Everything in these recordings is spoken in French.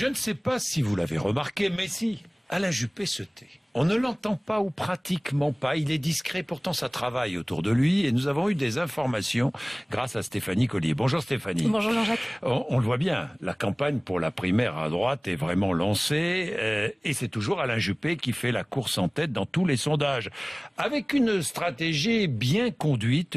Je ne sais pas si vous l'avez remarqué, mais si, Alain Juppé se tait. On ne l'entend pas ou pratiquement pas. Il est discret, pourtant ça travaille autour de lui. Et nous avons eu des informations grâce à Stéphanie Collier. Bonjour Stéphanie. Bonjour Jean-Jacques. On, on le voit bien, la campagne pour la primaire à droite est vraiment lancée. euh, et c'est toujours Alain Juppé qui fait la course en tête dans tous les sondages. Avec une stratégie bien conduite,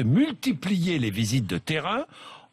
multiplier les visites de terrain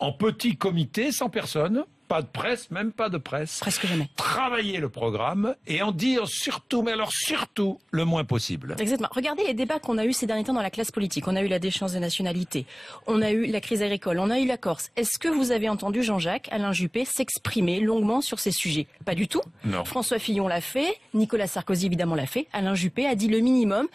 en petits comités sans personne. Pas de presse, même pas de presse Presque jamais. travailler le programme et en dire surtout, mais alors surtout, le moins possible. Exactement. Regardez les débats qu'on a eus ces derniers temps dans la classe politique. On a eu la déchéance de nationalité, on a eu la crise agricole, on a eu la Corse. Est-ce que vous avez entendu Jean-Jacques, Alain Juppé s'exprimer longuement sur ces sujets? Pas du tout. Non. François Fillon l'a fait, Nicolas Sarkozy évidemment l'a fait. Alain Juppé a dit le minimum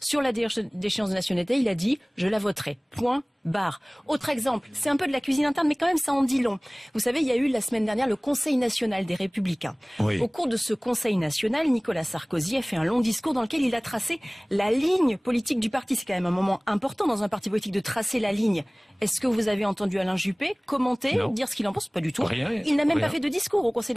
sur la déch- déchéance de nationalité. Il a dit je la voterai. Point. Barre. Autre exemple, c'est un peu de la cuisine interne, mais quand même ça en dit long. Vous savez, il y a eu la semaine dernière le Conseil national des Républicains. Oui. Au cours de ce Conseil national, Nicolas Sarkozy a fait un long discours dans lequel il a tracé la ligne politique du parti. C'est quand même un moment important dans un parti politique de tracer la ligne. Est-ce que vous avez entendu Alain Juppé commenter, Non. dire ce qu'il en pense? Pas du tout. Rien, il n'a même rien. pas fait de discours au Conseil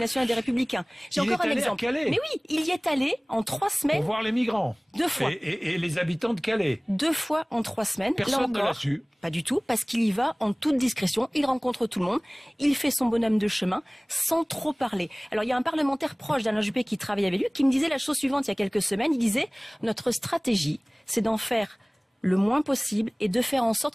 national des Républicains. J'ai encore est un allé à exemple. Calais. Mais oui, il y est allé en trois Pour semaines, voir les migrants. deux fois. Et, et- et les habitants de Calais. Deux fois en trois semaines. Là Personne ne l'a su. Pas du tout, parce qu'il y va en toute discrétion, il rencontre tout le monde, il fait son bonhomme de chemin sans trop parler. Alors il y a un parlementaire proche d'Alain Juppé qui travaille avec lui, qui me disait la chose suivante il y a quelques semaines, il disait notre stratégie, c'est d'en faire le moins possible et de faire en sorte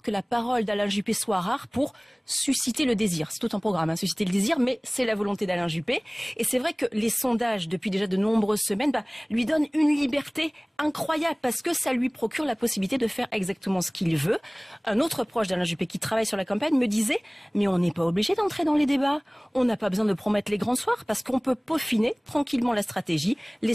que la parole d'Alain Juppé soit rare pour susciter le désir. C'est tout un programme, hein, susciter le désir, mais c'est la volonté d'Alain Juppé. Et c'est vrai que les sondages, depuis déjà de nombreuses semaines, bah, lui donnent une liberté incroyable parce que ça lui procure la possibilité de faire exactement ce qu'il veut. Un autre proche d'Alain Juppé qui travaille sur la campagne me disait, mais on n'est pas obligé d'entrer dans les débats. On n'a pas besoin de promettre les grands soirs parce qu'on peut peaufiner tranquillement la stratégie. Les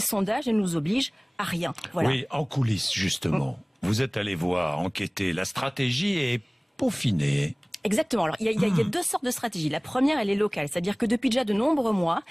sondages ne nous obligent à rien. Voilà. Oui, en coulisses, justement. Vous êtes allé voir, enquêter. La stratégie est peaufinée. Exactement. Alors, il y, a, il y a- il y a deux sortes de stratégies. La première, elle est locale, c'est-à-dire que depuis déjà de nombreux mois,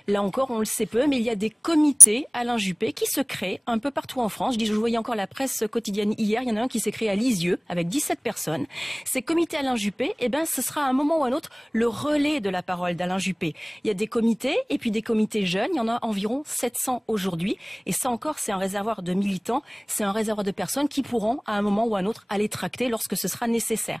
là encore, on le sait peu, mais il y a des comités Alain Juppé qui se créent un peu partout en France. Je dis, je voyais encore la presse quotidienne hier, il y en a un qui s'est créé à Lisieux avec 17 personnes. Ces comités Alain Juppé, eh ben, ce sera à un moment ou à un autre le relais de la parole d'Alain Juppé. Il y a des comités et puis des comités jeunes. Il y en a environ 700 aujourd'hui. Et ça encore, c'est un réservoir de militants, c'est un réservoir de personnes qui pourront, à un moment ou à un autre, aller tracter lorsque ce sera nécessaire.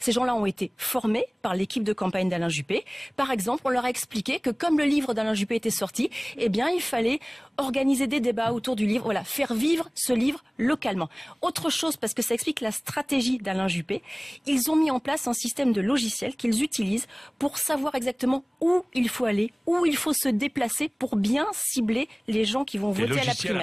Ces gens-là ont été formés par l'équipe de campagne d'Alain Juppé. Par exemple, on leur a expliqué que comme le livre d'Alain Juppé était sorti, eh bien, il fallait organiser des débats autour du livre, voilà, faire vivre ce livre localement. Autre chose, parce que ça explique la stratégie d'Alain Juppé, ils ont mis en place un système de logiciels qu'ils utilisent pour savoir exactement où il faut aller, où il faut se déplacer pour bien cibler les gens qui vont Des voter à la primaire.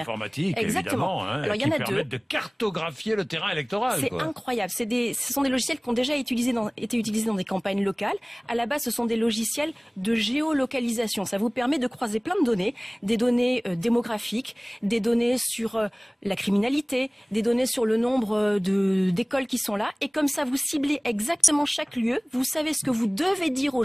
informatiques, Exactement. hein, Alors, il y en a deux. de cartographier le terrain électoral. C'est incroyable. Des, ce sont des logiciels qui ont déjà utilisé dans- été utilisés dans des campagnes locales. À la base, ce sont des logiciels de géolocalisation. Ça vous permet de croiser plein de données, des données euh, démographiques, des données sur euh, la criminalité, des données sur le nombre euh, d'écoles qui sont là. Et comme ça, vous ciblez exactement chaque lieu. Vous savez ce que vous devez dire aux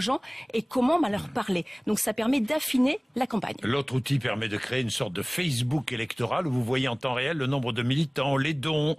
gens et comment bah, leur parler. Donc, ça permet d'affiner la campagne. L'autre outil permet de créer une sorte de Facebook électoral où vous voyez en temps réel le nombre de militants, les dons.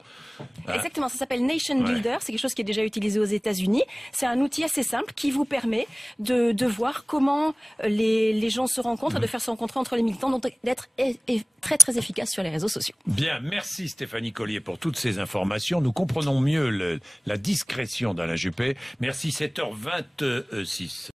Exactement, ça s'appelle Nation Ouais. Builder, c'est quelque chose qui est déjà utilisé aux États-Unis. C'est un outil assez simple qui vous permet de, de voir comment euh, les, les gens se rencontrent, et de faire se rencontrer entre les militants, donc d'être e- e- très très efficace sur les réseaux sociaux. Bien, merci Stéphanie Collier pour toutes ces informations. Nous comprenons mieux la discrétion d'Alain Juppé. Merci, 7h26.